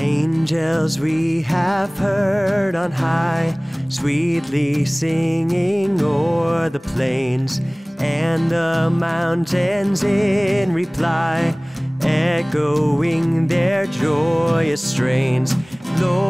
Angels we have heard on high, sweetly singing o'er the plains and the mountains in reply, echoing their joyous strains. Gloria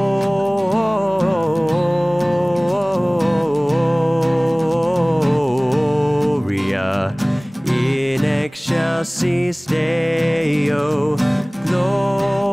in excelsis Deo. Oh, gloria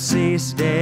excelsis Deo.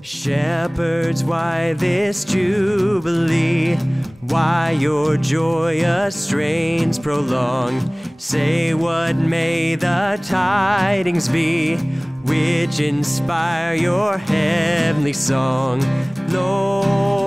Shepherds, why this jubilee? Why your joyous strains prolong? Say what may the tidings be, which inspire your heavenly song. Gloria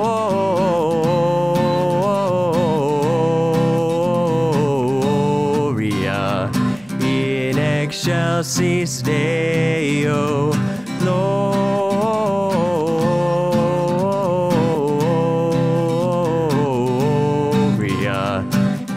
excelsis Deo. Oh, Gloria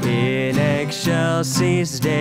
in excelsis Deo.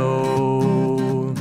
Oh.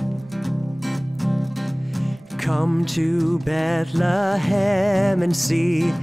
Come to Bethlehem and see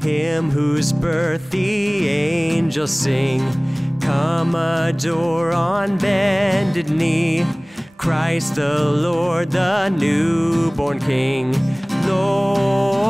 him whose birth the angels sing. Come adore on bended knee Christ the Lord, the newborn King. Gloria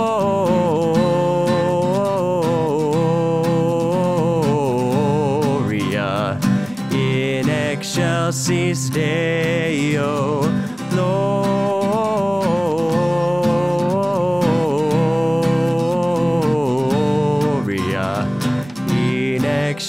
in excelsis Deo. Gloria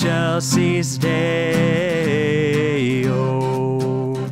in excelsis Deo. Oh.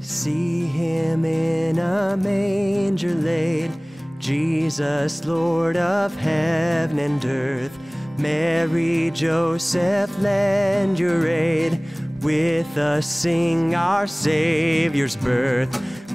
See him in a manger laid, Jesus, Lord of heaven and earth. Mary, Joseph, lend your aid. With us sing our Savior's birth.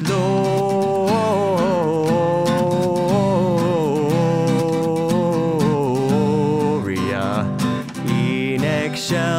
Gloria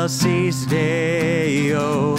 excelsis Deo.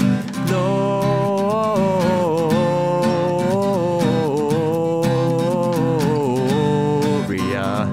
Gloria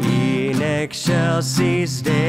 in excelsis Deo.